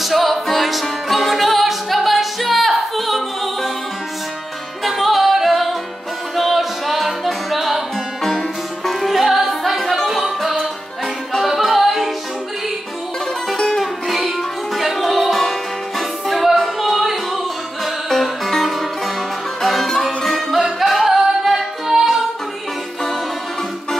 trovões como nós.